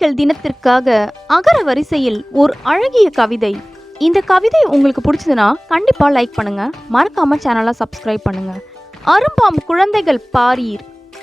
குழந்தைகள் தினத்திற்காக அகர வரிசையில் ஒரு அழகிய கவிதை. இந்த கவிதை உங்களுக்கு பிடிச்சதுன்னா கண்டிப்பா லைக் பண்ணுங்க. மறக்காம சேனலை சப்ஸ்கிரைப் பண்ணுங்க. அரும்பாம் குழந்தைகள் பாரீர்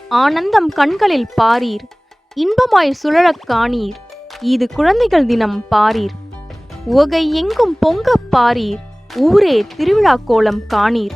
ஆனந்தம் கண்களில் பாரீர் இன்பமாய் சுழலக் காணீர் இது குழந்தைகள் தினம் பாரீர். உகை எங்கும் பொங்கப் பாரீர் ஊரே திருவிழா கோலம் காணீர்.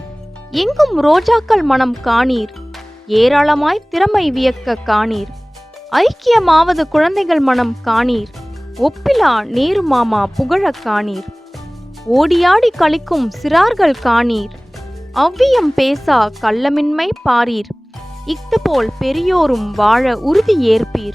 எங்கும் ரோஜாக்கள் மனம் காணீர் ஏராளமாய் திறமை வியக்க காணீர். ஐக்கியமாவது குழந்தைகள் மனம் காணீர். ஒப்பிலா நேரு மாமா புகழக் காணீர். ஓடியாடி கழிக்கும் சிறார்கள் காணீர். அவ்வியம் பேசா கள்ளமின்மை பாரீர். இஃது போல் பெரியோரும் வாழ உறுதி ஏற்பீர்.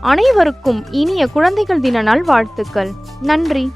அனைவருக்கும் இனிய குழந்தைகள் தின நல்வாழ்த்துக்கள். நன்றி.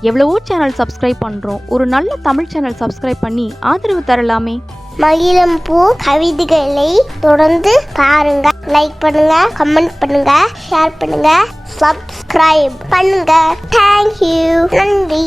எவ்வளவோ சேனல் சப்ஸ்கிரைப் பண்ணுறோம் ஒரு நல்ல தமிழ் சேனல் சப்ஸ்கிரைப் பண்ணி ஆதரவு தரலாமே. மகிழம்பூ கவிதைகளை தொடர்ந்து பாருங்க. லைக் பண்ணுங்க கமெண்ட் பண்ணுங்க ஷேர் பண்ணுங்க சப்ஸ்கிரைப் பண்ணுங்க. தேங்க்யூ நன்றி.